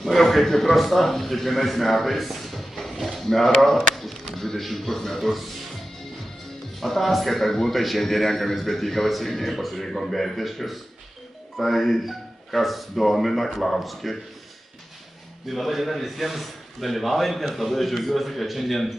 Na jau kaip įprasta, kiekvienais metais mero 20 metus ataskaita būtų, šiandien renkamės betygalas Vilniuje, pasirinkom Bertiškius. Tai kas domina, klauskit. Tai labai diena visiems dalyvaujantiems, labai džiaugiuosi, kad šiandien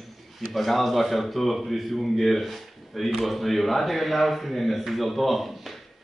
į pagalbą kartu prisijungė ir tarybos narė Jūratė Galiauskinė, nes vis dėlto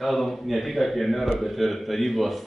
kalbam ne tik apie mero, bet ir tarybos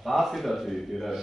ataskaitą, tai yra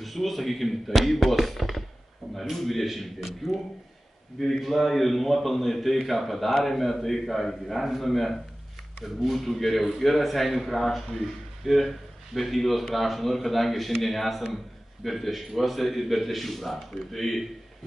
visų, sakykime, tarybos narių 25 veikla ir nuopelnai tai, ką padarėme, tai, ką įgyvendinome, kad būtų geriau ir Raseinių kraštui, ir Betyglos kraštui, nu ir kadangi šiandien esam Berteškiuose ir Bertešių kraštui. Tai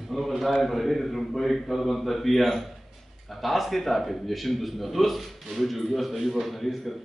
manau, kad galim pradėti trumpai, kalbant apie ataskaitą, apie 20 metus. Labai džiaugiuosi tarybos narys, kad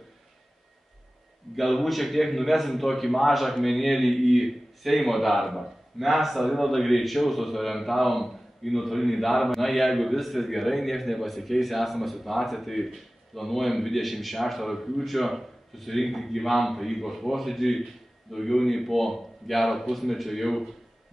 galbūt šiek tiek numesim tokį mažą akmenėlį į Seimo darbą. Mes savivaldą greičiau susiorientavom į nuotolinį darbą. Na, jeigu viskas gerai, niekas nepasikeis esama situacija, tai planuojam 26 rūpiučio susirinkti gyvam tarybos posėdžiui daugiau nei po gero pusmečio jau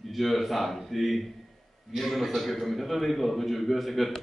didžiojo salėje. Tai mėgamas apie komiteto veiklą, labai džiaugiuosi, kad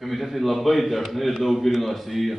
komitetai labai dažnai ir daug gilinosi į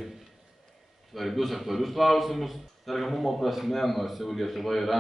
svarbius aktualius klausimus. Sergamumo prasme, nors jau Lietuva yra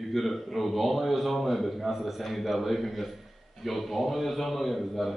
kaip ir raudonoje zonoje, bet mes raseiniai dar laikomės geltonoje zonoje, vis dar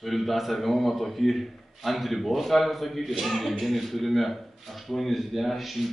turim tą sergamumą tokį ant ribos, galima sakyti. Šiandien dienai turime 80,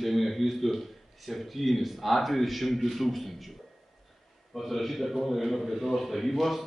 jeigu neklystu, 7 atvejus 100 tūkstančių. Pasirašyta Kauno rajono plėtros tarybos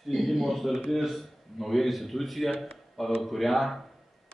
steigimo sutartis, nauja institucija, pagal kurią,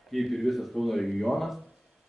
kaip ir visas Kauno regionas,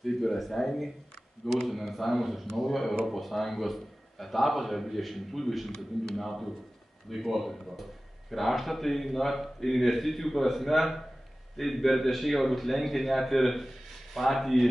taip ir Raseiniai, gaus finansavimus iš naujo ES etapas, tai 20-27 metų laikotarpio. Kraštą tai, na, investicijų prasme, tai berdešiai galbūt lenkia net ir patį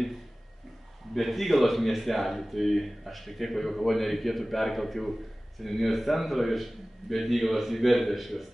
Betygalos miestelį, tai aš tik tiek pajuokavau, nereikėtų perkelti jau seninijos centro iš Betygalos į Berdešius.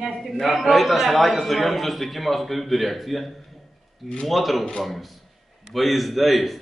Nes praeitą savaitę turėjom susitikimą su kelių direkcija, nuotraukomis, vaizdais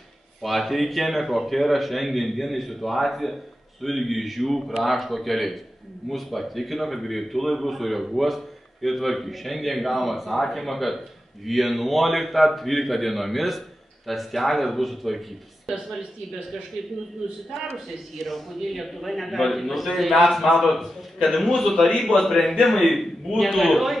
pateikėme, kokia yra šiandien dienai situacija su Ilgižių krašto keliais. Mūsų patikino, kad greitų laikų sureaguos ir tvarkys. Šiandien gavom atsakymą, kad 11-13 dienomis tas kelias bus sutvarkytas. Tas valstybės kažkaip nu- nusitarusios yra, kodėl Lietuva Va, negali. Nu tai mes matot, kad mūsų tarybos sprendimai būtų... Negalioja?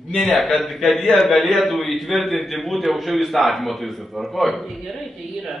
Ne, ne, kad, kad jie galėtų įtvirtinti būti aukščiau įstatymo, tai viskas tvarkoj. Tai gerai, tai yra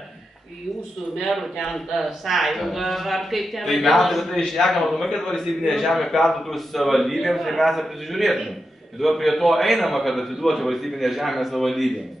jūsų merų ten ta sąjunga, ar kaip ten. Tai mes apie tai išnekam, matomai, kad valstybinė žemė perduotų savivaldybėms ir mes ją prisižiūrėtumėm. Ir dabar prie to einama, kad atiduoti valstybinę žemę savivaldybėms.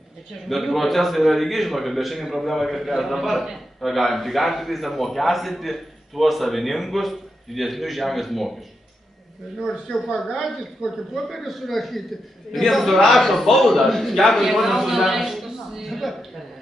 Bet procesai yra lygiai, žinokit, bet šiandien problema, kad mes dabar ką galim. Tai galim tik apmokestinti tuos savininkus didesnius žemės mokesčius. Tai Nors jau pagąsdinti, kokį popierį surašyti. Jie surašo baudą, keturis procentus.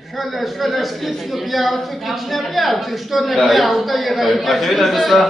Šalia, šalia skic nupjauti, kic nepjauti. Iš to nepjauta yra. Ateina visa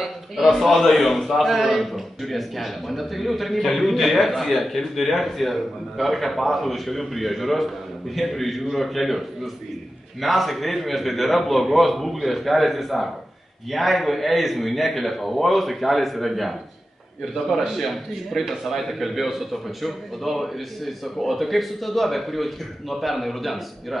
rasoda jums, tą suprantu. Žiūrės kelią. Mane tai kelių tarnyba. Kelių direkcija, kelių direkcija perka paslaugą iš kelių priežiūros, jie prižiūro kelius. Vis- Mes kreipėmės, kad yra blogos būklės kelias, jis sako, jeigu eismui nekelia pavojaus, tai kelias yra geras. Ir dabar aš jam praeitą savaitę kalbėjau su to pačiu vadovu ir jisai sako, o tai kaip su ta duobė, kur jau nuo pernai rudens yra?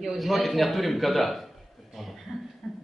Žinokit, neturim kada.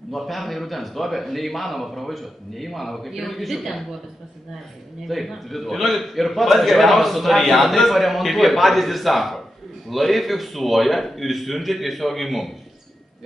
Nuo pernai rudens duobė neįmanoma pravažiuoti. Neįmanoma, kaip Jau ir pasidarė. ne Taip, dvi duobės. Ir Pats geriausias su variantas, kaip jie patys ir sako, lai fiksuoja ir siunčia tiesiogiai mums.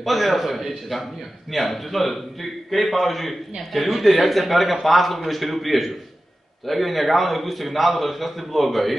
Pats geriausias Keičiasi. variantas. Ne, nu, tai, tai kaip, pavyzdžiui, Ne, kelių direkcija perka paslaugą iš kelių priežiūros. Jeigu jie negauna jokių signalų, kad kažkas tai blogai,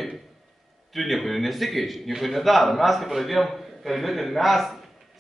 tai nieko ir nesikeičia, nieko nedaro. Mes kai pradėjom kalbėti, kad mes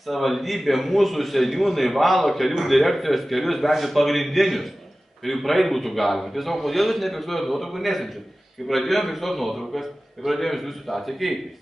savivaldybė, mūsų seniūnai valo kelių direkcijos kelius bent jau pagrindinius, jų praeit būtų galima. Tiesiog, kodėl jūs nefiksuojate nuotraukų nesinčiat? Kai pradėjom fiksuoti nuotraukas, kai pradėjom visų situaciją keistis.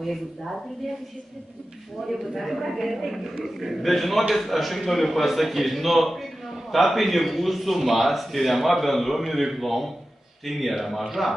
O jeigu dar pridėtų šis o jeigu dar pridėtų. Bet žinokit, aš jums galiu pasakyti, nu, ta pinigų suma skiriama bendruomenių veiklom, tai nėra maža.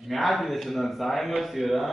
Metinis finansavimas yra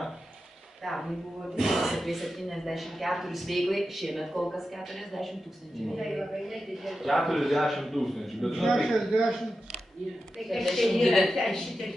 Pernai buvo biudžetas apie 74 veiklai, šiemet kol kas 40 tūkstančių. Tai labai nedidelis. 40 tūkstančių, bet žinai, Šešiasdešimt Tai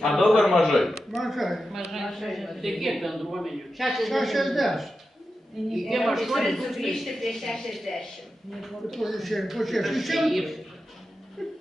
ar daug ar mažai? mažai. Mažai. Tai kiek bendruomenių? Šešiasdešimt. Kiek Tai aštuoni turim sugrįžti prie šešiasdešimt. Po šešių- po šešių šimtų.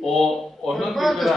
O, o žinot, kaip yra?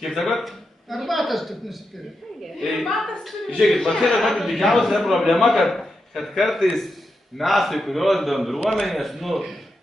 Kaip sakot? Arbatas tik nusipirkt. Tai, žiūrėkit, va čia yra tokia didžiausia problema, kad, kad kartais mes kai kurios bendruomenės, nu,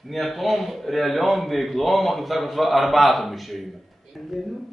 ne tom realiom veiklom, kaip sakot, va, arbatom išėjime.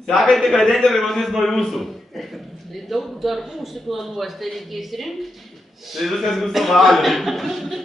Sekanti kadencija priklausys nuo jūsų. Tai daug darbų užsiplanuos, tai reikės rinkti. Tai viskas jūsų valiai.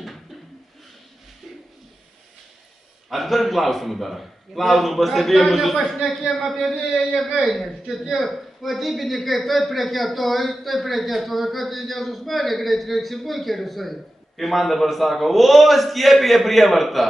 Ar turim klausimų dar? Klausimų, Dar pastebėjimų. jūs- nepašnekėjom apie vėjo jėgainės. Čia tie vadybininkai taip prekėtoja, taip prekėtoja, kad Jėzus Marija greit reiks į bunkerius eiti. Kai man dabar sako, o, skiepija prievartą.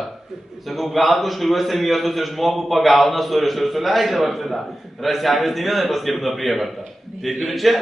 Sakau, gal kažkuriuose miestuose žmogų pagauna, suriša ir suleidžia vakciną. Rasenis ne vienai paskiepino prievartą. Taip ir čia.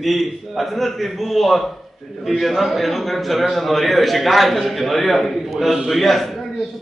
Nei, atsimenat, kai buvo, kai viena vienu kartu rajone norėjo, Žigantė kažkokia norėjo, tas dujas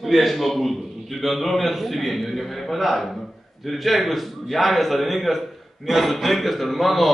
priešimo būdų. Tai bendruomenė susivienijo ir nieko nepadarė. Nu. Ir čia, jeigu žemės savininkas nesutinka, kad mano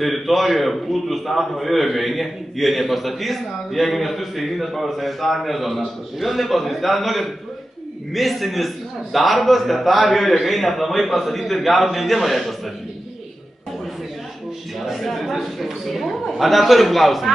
teritorijoje būtų statoma jėgainė, jie nepastatys, jeigu neturi kaimynės pagal sanitarinę zoną. Vėl nepastatys. Ten tokia mistinis darbas, kad tą jėgainę aplamai pastatyti ir gauti leidimą ją pastatyti. Ar dar turim klausimą?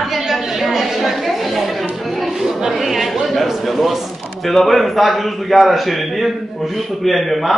Geras vienos. Tai labai jums ačiū jūsų gerą širdį, už jūsų prieimimą,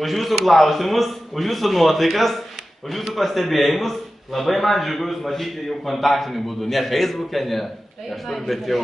už jūsų klausimus, už jūsų nuotaikas, už jūsų pastebėjimus. Labai man džiugu jūs matyti jau kontaktiniu būdu, ne Facebook'e, ne kažkur, bet jau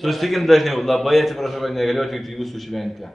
susitikim dažniau. Labai atsiprašau, kad negalėjau atvykti jūsų šventę.